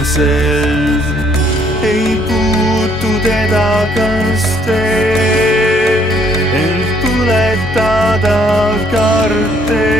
öisel ei puutu teda kaste, ent põletada kartes.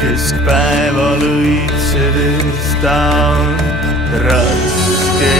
keskpäeval õitsedes ta on raske,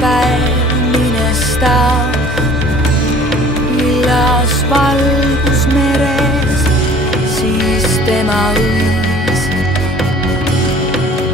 päev minestab lillas valgus meres, siis tema õis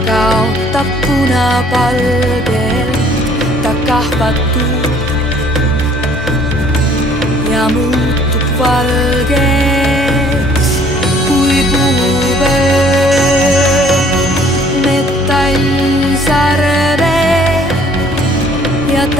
kaotab punapalgelt, ta kahvatub. Ja muutub valgeks.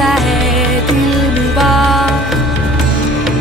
lähed ilmivad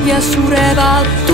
ja surevad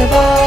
Never.